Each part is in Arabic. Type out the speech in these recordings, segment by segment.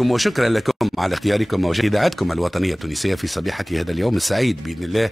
وشكرا لكم على اختياركم اذاعتكم الوطنية التونسية في صبيحه هذا اليوم السعيد بإذن الله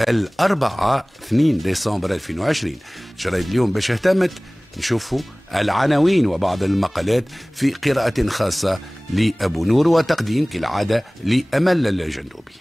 الأربعاء 2 ديسمبر 2020 جرائد اليوم باش اهتمت نشوفوا العناوين وبعض المقالات في قراءة خاصة لأبو نور وتقديم كالعادة لأمل الجندوبي.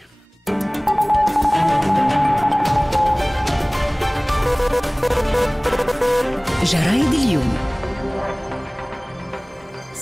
جرايد اليوم.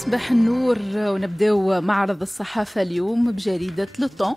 صباح النور ونبداو معرض الصحافة اليوم بجريدة Le Temps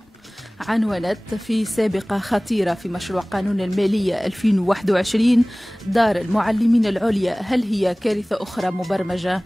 عنونت في سابقة خطيرة في مشروع قانون المالية 2021 دار المعلمين العليا. هل هي كارثة أخرى مبرمجة؟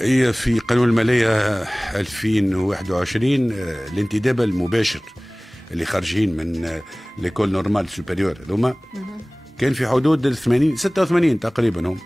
هي في قانون المالية 2021 الانتداب المباشر اللي خارجين من l'école normale supérieure هذوما كان في حدود 80 86 تقريبا هم.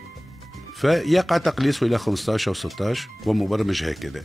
فيقع تقليصه إلى 15 أو 16 ومبرمج هكذا.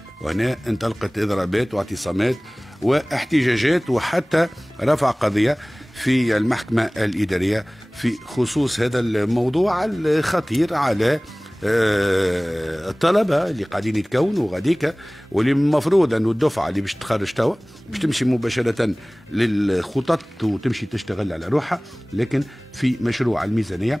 وهنا انطلقت اضرابات واعتصامات واحتجاجات وحتى رفع قضية في المحكمة الإدارية في خصوص هذا الموضوع الخطير على الطلبة اللي قاعدين يتكونوا غاديك واللي المفروض أنه الدفعة اللي باش تخرج توا باش تمشي مباشرة للخطط وتمشي تشتغل على روحها. لكن في مشروع الميزانية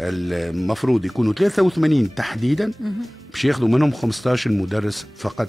المفروض يكونوا 83 تحديدا باش ياخذوا منهم 15 مدرس فقط.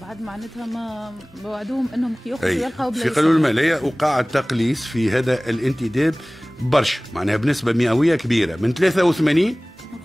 بعد معناتها ما وعدوهم إنهم يخرجوا يلقاو في قانون المالية وقع التقليص في هذا الانتداب برشا. معناها بنسبة مئوية كبيرة. من 83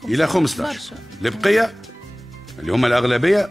إلى 15 البقيه اللي هم الأغلبية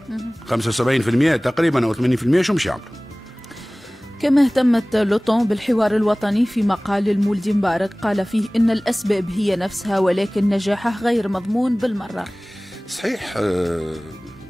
75% تقريبا أو 80% شو مش يعملوا. كما اهتمت لوطون بالحوار الوطني في مقال المولدي مبارك قال فيه إن الأسباب هي نفسها ولكن نجاحه غير مضمون بالمرة. صحيح آه،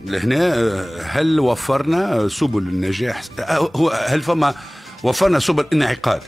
لهنا آه، هل وفرنا سبل النجاح؟ آه، هو هل فما وفرنا سبل انعقاد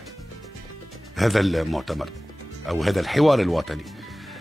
هذا المؤتمر أو هذا الحوار الوطني؟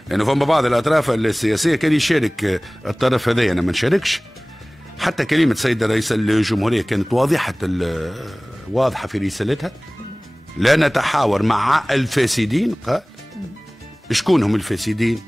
لأنه فما بعض الأطراف السياسية. كان يشارك الطرف هذا أنا ما نشاركش. حتى كلمة سيد رئيس الجمهورية كانت واضحة واضحة في رسالتها. لا نتحاور مع الفاسدين. قال شكون هم الفاسدين؟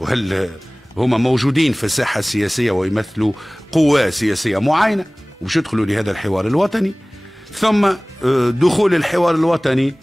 وهل هم موجودين في الساحة السياسية ويمثلوا قوى سياسية معينة؟ ومش يدخلوا لهذا الحوار الوطني. ثم آه، دخول الحوار الوطني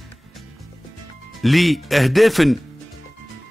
لأهداف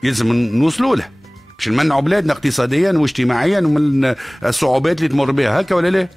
يلزم نوصلوا لها باش نمنعوا بلادنا اقتصاديا واجتماعيا ومن الصعوبات اللي تمر بها هكا ولا لا؟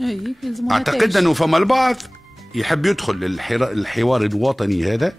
أعتقد أنه فما البعض يحب يدخل الحوار الوطني هذا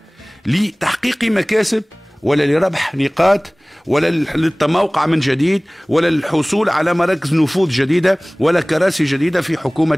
لتحقيق مكاسب ولا لربح نقاط ولا للتموقع من جديد ولا للحصول على مراكز نفوذ جديدة ولا كراسي جديدة في حكومة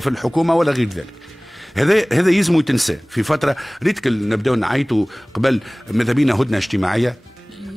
في الحكومة ولا غير ذلك. هذا هذا يلزم تنساه في فترة ريتك نبدأو نعيطوا قبل ماذا بينا هدنة اجتماعية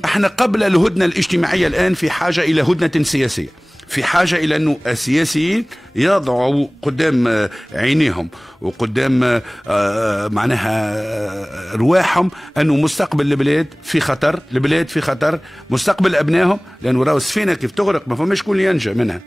إحنا قبل الهدنة الاجتماعية الآن في حاجة إلى هدنة سياسية. في حاجة إلى أنه السياسيين يضعوا قدام عينيهم وقدام آه، معناها رواحهم أنه مستقبل البلاد في خطر البلاد في خطر مستقبل أبنائهم لأنه راهو السفينة كيف تغرق ما فماش كل ينجى منها.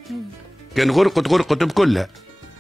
كان غرقت غرقت بكلها.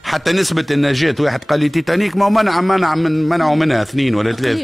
حتى نسبة النجاة واحد قال لي تيتانيك ما منع منع من منعوا منها اثنين ولا ثلاثة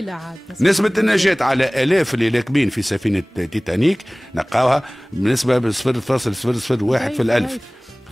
نسبة النجاة على آلاف اللي راكبين في سفينة تيتانيك نلقاوها بنسبة صفر فاصل صفر صفر واحد في الألف.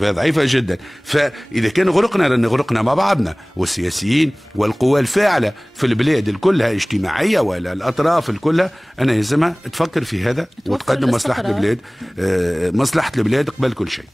ضعيفة. جدا. فإذا كان غرقنا لأن غرقنا مع بعضنا والسياسيين والقوى الفاعلة في البلاد الكلها اجتماعية ولا الأطراف الكلها أنا يلزمها تفكر في هذا وتقدم مصلحة البلاد آه، مصلحة البلاد قبل كل شيء.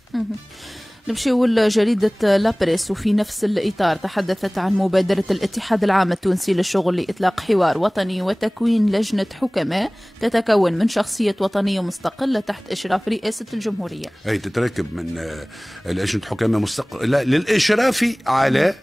نمشيو لجريدة لابريس وفي نفس الإطار تحدثت عن مبادرة الاتحاد العام التونسي للشغل لإطلاق حوار وطني وتكوين لجنة حكماء تتكون من شخصية وطنية مستقلة تحت إشراف رئاسة الجمهورية. أي تتركب من آه، لجنة حكماء مستقلة للإشراف على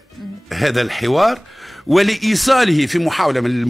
هذا الحوار ولإيصاله في محاولة من,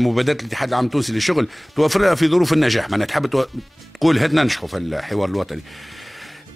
مبادرة الاتحاد العام التونسي للشغل توفرها في ظروف النجاح. معناها تحب تقول هات ننجحوا في الحوار الوطني.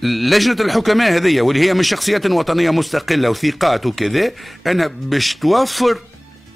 لجنة الحكماء هذه واللي هي من شخصيات وطنية مستقلة وثقات وكذا أنا باش توفر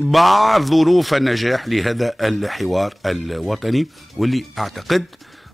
بعض ظروف النجاح لهذا الحوار الوطني واللي أعتقد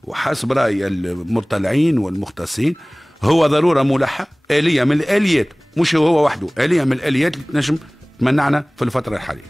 وحسب رأي المطلعين والمختصين هو ضرورة ملحه آلية من الآليات مش هو وحده آلية من الآليات اللي تنجم تمنعنا في الفترة الحالية.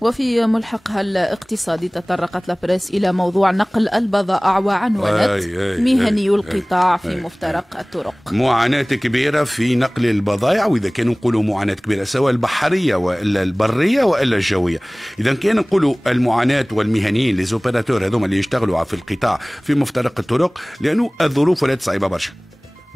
وفي ملحقها الاقتصادي تطرقت لابريس إلى موضوع نقل البضائع وعنونت مهني القطاع في مفترق الطرق. معاناة كبيرة في نقل البضائع وإذا كانوا نقولوا معاناة كبيرة سواء البحرية وإلا البرية وإلا الجوية. إذا كان نقولوا المعاناة والمهنيين لي زوبيراتور هذوما اللي يشتغلوا في القطاع في مفترق الطرق لأنه الظروف ولات صعيبة برشا.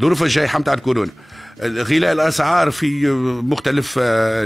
ظروف الجائحه نتاع الكورونا غلاء الاسعار في مختلف آه،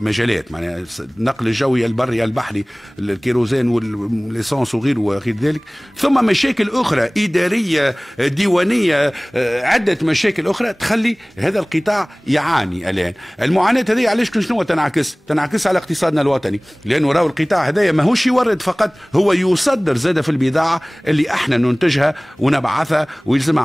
المجالات. معناها النقل الجوي البري البحري الكيروزين والليسانس وغيره وغير ذلك. ثم مشاكل أخرى إدارية ديوانية آه، عدة مشاكل أخرى تخلي هذا القطاع يعاني الآن. المعاناة هذه علاش شنو تنعكس؟ تنعكس على اقتصادنا الوطني. لأنه راهو القطاع هذايا ماهوش يورد فقط هو يصدر زاد في البضاعة اللي إحنا ننتجها ونبعثها ويلزمها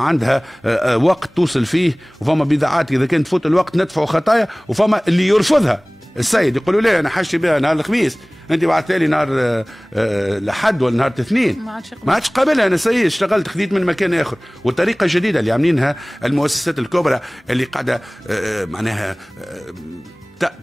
عندها آه، وقت توصل فيه وفما بضاعات إذا كانت تفوت الوقت ندفعوا خطايا وفما اللي يرفضها. السيد يقول له أنا حاجتي بها نهار الخميس؟ أنت بعثت لي نهار آه، آه، لحد ولا نهار الاثنين. ما عادش قابلها أنا سيد اشتغلت خذيت من مكان آخر. والطريقة الجديدة اللي عاملينها المؤسسات الكبرى اللي قاعدة آه، معناها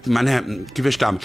معناها كيفاش تعمل؟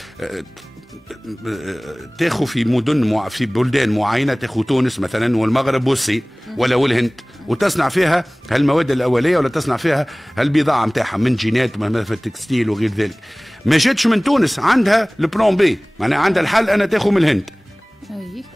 تاخذ في مدن مع في بلدان معينة تاخذ تونس مثلا والمغرب والصين ولا والهند. وتصنع فيها هالمواد الأولية ولا تصنع فيها هالبضاعة نتاعها من جينات في ال textile وغير ذلك. ما جاتش من تونس عندها ال plan B. معناها عندها الحل أنها تاخذ من الهند.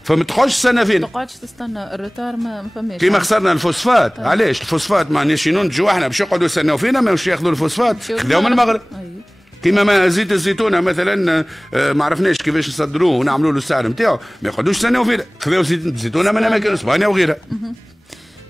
فما تقعدش تستنى فينا؟ ما تقعدش تستنى ال retard ما فماش. كيما خسرنا الفوسفات. علاش؟ الفوسفات معناش ننتجوا إحنا باش يقعدوا يستناو فينا ماهوش ياخذوا الفوسفات. خذاو من المغرب. أي. كيما ما زيت الزيتونة مثلا آه، ما عرفناش كيفاش نصدروه ونعملوا له السعر نتاعو. ما يقعدوش يستناو فينا خذاو زيت الزيتونه من أماكن أسبانيا وغيرها.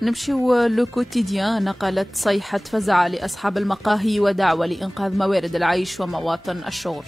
نمشيو لو كوتيديان نقلت صيحة فزع لأصحاب المقاهي ودعوة لإنقاذ موارد العيش ومواطن الشغل.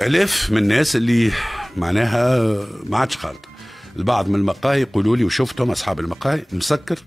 آلاف من الناس اللي معناها ما عادش خالطة. البعض من المقاهي يقولوا لي وشفتهم أصحاب المقاهي مسكر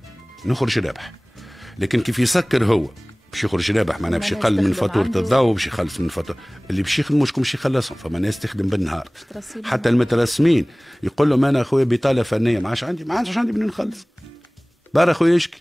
نخرج رابح لكن كيف يسكر هو؟ باش يخرج رابح معناها باش يقل من فاتورة الضوء باش يخلص من فاتورة. اللي باش يخدموا شكون باش يخلصهم؟ فما ناس تخدم بالنهار. حتى المترسمين. يقول لهم أنا أخويا بطالة فنية ما عادش عندي ما عادش عندي من نخلص. برا خويا يشكي.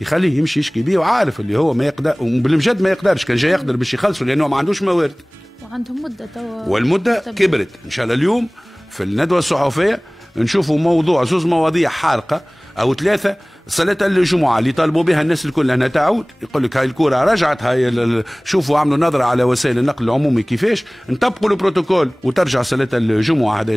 يخليه يمشي يشكي بيه وعارف اللي هو ما يقدر وبالمجد ما يقدرش كان جاي يقدر باش يخلصوا لأنه ما عندوش موارد. وعندهم مدة توا والمدة كبرت. إن شاء الله اليوم في الندوة الصحفية نشوفوا موضوع زوز مواضيع حارقة. أو ثلاثة صلاة الجمعة اللي طالبوا بها الناس الكل أنها تعود. يقول لك هاي الكرة رجعت هاي شوفوا عملوا نظرة على وسائل النقل العمومي كيفاش. نطبقوا البروتوكول وترجع صلاة الجمعة هذا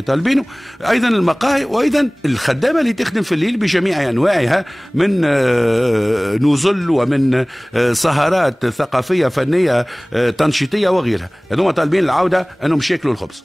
طالبينه. أيضا المقاهي وأيضا الخدامة اللي تخدم في الليل بجميع أنواعها من آه، نزل ومن آه، سهرات ثقافية فنية آه، تنشيطية وغيرها. هذوما طالبين العودة أنهم يشكلوا الخبز.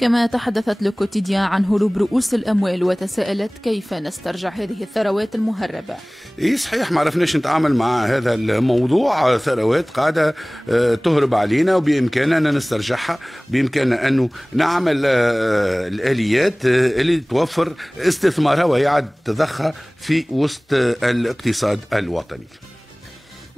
كما تحدثت لوكوتيديان عن هروب رؤوس الأموال وتساءلت كيف نسترجع هذه الثروات المهربة. إيه صحيح ما عرفناش نتعامل مع هذا الموضوع. ثروات قاعدة آه، تهرب علينا وبإمكاننا نسترجعها بإمكاننا أن نعمل آه، الآليات آه، اللي توفر استثمارها ويعد تضخها في وسط الاقتصاد الوطني.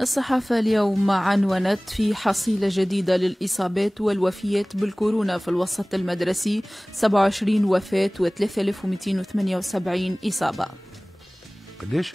الصحافة اليوم عنونت في حصيلة جديدة للإصابات والوفيات بالكورونا في الوسط المدرسي 27 وفاة و3278 إصابة قديش؟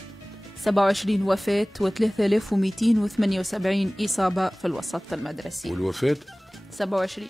27 وفاة و3278 إصابة في الوسط المدرسي والوفاة؟ 27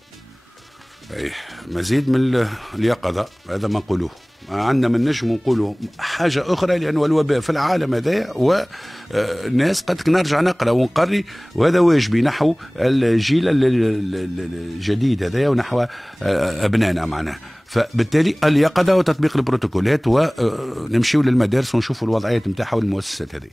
أي مزيد من اليقظة هذا ما نقولوه. عندنا من نجم نقولوا حاجة أخرى لأنه الوباء في العالم هذا والناس قد نرجع نقرأ ونقري وهذا واجبي نحو الجيل الجديد هذا ونحو أبنائنا معناه فبالتالي اليقظة وتطبيق البروتوكولات ونمشيو للمدارس ونشوفوا الوضعيات نتاعها والمؤسسات هذه.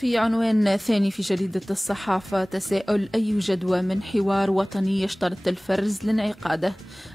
في عنوان ثاني في جريدة الصحافة تساؤل أي جدوى من حوار وطني يشترط الفرز لانعقاده؟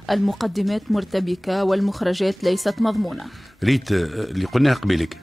المقدمات مرتبكة والمخرجات ليست مضمونة. ريت اللي قلناه قبيلك.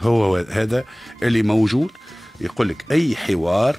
هو هذا اللي موجود. يقول لك أي حوار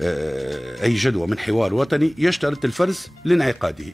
آه، أي جدوى من حوار وطني يشترط الفرز لانعقاده.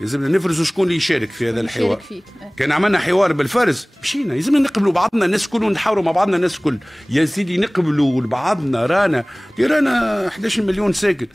لازمنا نفرزوا شكون اللي يشارك في هذا الحوار. فيه. كان عملنا حوار بالفرز. مشينا. لازمنا نقبلوا بعضنا الناس الكل ونحاوروا مع بعضنا الناس الكل. يا سيدي نقبلوا بعضنا رانا. رانا 11 مليون ساكن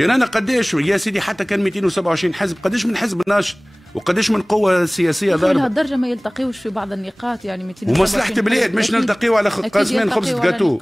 رانا قداش؟ يا سيدي حتى كان 227 حزب. قداش من حزب ناشط؟ وقداش من قوة سياسية ضاربة؟ لهالدرجة ما يلتقيوش في بعض النقاط يعني 227 ومصلحة البلاد مش نلتقيو على قاسمين خبز جاتو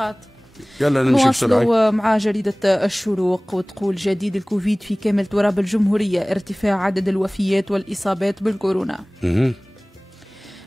يلا بسرعة. مع جريدة الشروق وتقول جديد الكوفيد في كامل تراب الجمهورية ارتفاع عدد الوفيات والإصابات بالكورونا.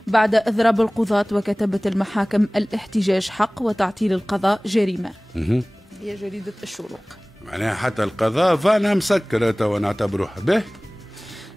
بعد إضراب القضاة وكتبة المحاكم الاحتجاج حق وتعطيل القضاء جريمة. هي جريدة الشروق. معناها حتى القضاء فأنا مسكرة تو نعتبروها به.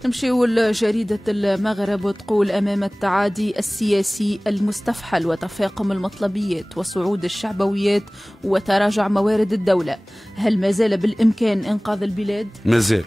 نمشيو لجريدة المغرب وتقول أمام التعادي السياسي المستفحل وتفاقم المطلبيات وصعود الشعبويات وتراجع موارد الدولة. هل ما زال بالإمكان إنقاذ البلاد؟ ما زال.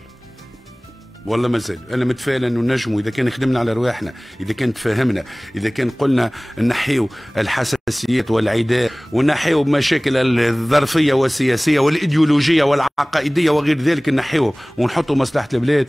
والله ما زال. أنا متفائل أنه نجموا إذا كان خدمنا على رواحنا إذا كان تفاهمنا إذا كان قلنا نحيو الحساسيات والعداء ونحيو مشاكل الظرفية والسياسية والإيديولوجية والعقائدية وغير ذلك نحيوه ونحطوا مصلحة البلاد.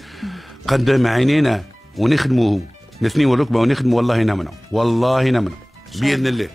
قدام عينينا ونخدموا نثني الركبه ونخدموا والله نمنع والله نمنع باذن الله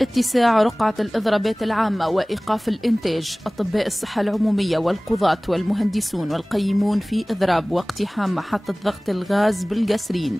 اتساع رقعة الإضرابات العامة وإيقاف الإنتاج. أطباء الصحة العمومية والقضاة والمهندسون والقيمون في إضراب واقتحام محطة ضغط الغاز بالقسرين.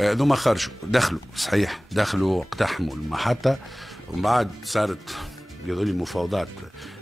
ذوما خرجوا. دخلوا. صحيح. دخلوا واقتحموا المحطة. ومن بعد صارت يظل مفاوضات.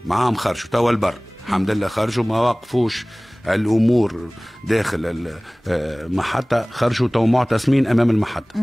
معاهم خرجوا. توا البر. الحمد لله خرجوا. ما وقفوش. الأمور داخل المحطة. خرجوا تو معتصمين أمام المحطة.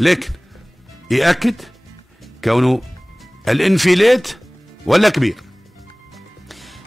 لكن يأكد كونه الانفلات ولا كبير.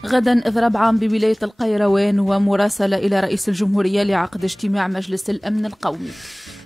غدا إضراب عام بولاية القيروان ومراسلة إلى رئيس الجمهورية لعقد اجتماع مجلس الأمن القومي.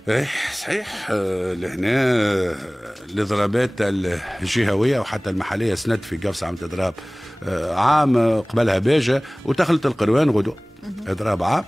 إيه صحيح. آه، لهنا الاضرابات الجهوية وحتى المحلية سند في قفص عم تضرب آه، عام قبلها باجة ودخلت القروان غدو إضراب عام.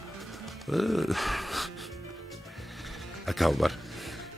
هكا برا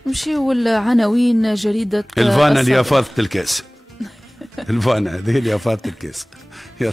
نمشيو العناوين جريدة الفانا اللي فاضت الكاس. الفانا هذه اللي فاضت الكاس. يلا.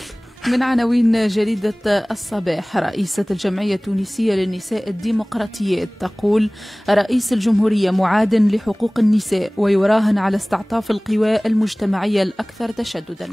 من عناوين جريدة الصباح رئيسة الجمعية التونسية للنساء الديمقراطيات تقول رئيس الجمهورية معاد لحقوق النساء ويراهن على استعطاف القوى المجتمعية الأكثر تشددا.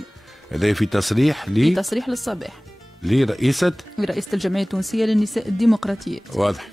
هذا في تصريح ل في تصريح للصباح. لرئيسة رئيسة الجمعية التونسية للنساء الديمقراطيات واضح.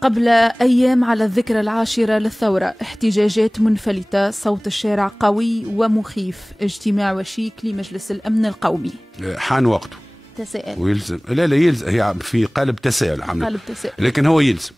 قبل أيام على الذكرى العاشرة للثورة احتجاجات منفلتة صوت الشارع قوي ومخيف. اجتماع وشيك لمجلس الأمن القومي. حان وقته. تساءل. ويلزم. لا لا يلزم. هي في قالب تساؤل عمل قالب تساؤل. لكن هو يلزم.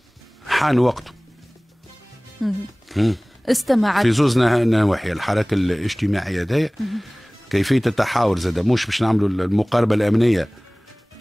حان وقته. استمعت. في زوز نواحي الحركة الاجتماعية دي كيفية التحاور زاد مش باش نعملوا المقاربة الأمنية.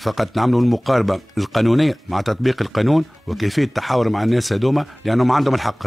فقط نعملوا المقاربة القانونية مع تطبيق القانون وكيفية التحاور مع الناس هذوما لأنهم عندهم الحق.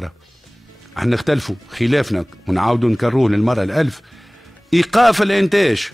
إحنا نختلفوا خلافنا ونعاودوا نكروه للمره الألف. إيقاف الإنتاج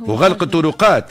وغلق الطرقات.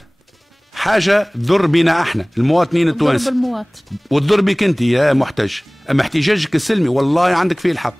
حاجة تضر بنا إحنا المواطنين التوانسه المواطن وتضر بك أنت يا محتج أما احتجاجك السلمي والله عندك فيه الحق.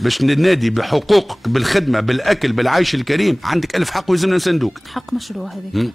باش ننادي بحقوقك بالخدمة بالأكل بالعيش الكريم عندك ألف حق ويلزمنا نسندوك حق مشروع هذاك.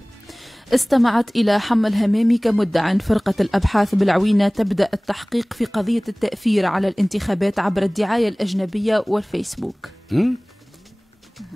استمعت إلى حمل همامي كمدع فرقة الأبحاث بالعوينة تبدأ التحقيق في قضية التأثير على الانتخابات عبر الدعاية الأجنبية والفيسبوك.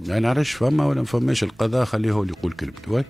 لا نعرفش فما ولا فماش القضاء خليه هو اللي يقول كلمته.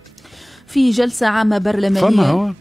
في جلسة عامة برلمانية. فما هو.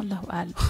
الله أعلم.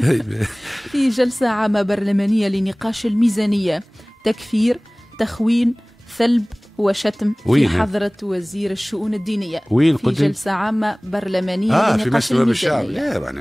في جلسة عامة برلمانية لنقاش الميزانية. تكفير تخوين ثلب وشتم في حضرة وزير الشؤون الدينية. وين؟ في جلسة عامة برلمانية آه في مجلس الشعب. لا يعني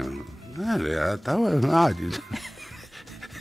عادي.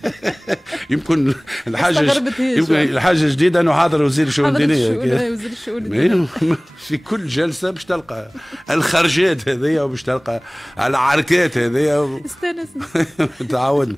يمكن الحاجة يمكن الحاجة الجديدة أنه حاضر وزير الشؤون الدينيه وزير الشؤون الدينيه في كل جلسة باش تلقى الخرجات هذيا وباش تلقى العركات هذيا استانسنا تعاودنا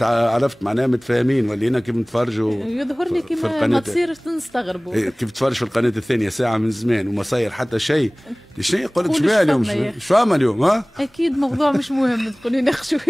عرفت معناها متفاهمين ولينا كيف نتفرجوا يظهر لي كيما ما تصير نستغربوا. إيه، كيف تفرج في القناة الثانية ساعة من زمان وما صاير حتى شيء. شنو قلت شو اليوم؟ شو اليوم ها؟ أكيد موضوع مش مهم تقولي نخشوي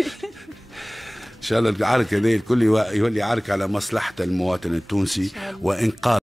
إن شاء الله العركه دي الكل يولي عركه على مصلحة المواطن التونسي وإنقاذ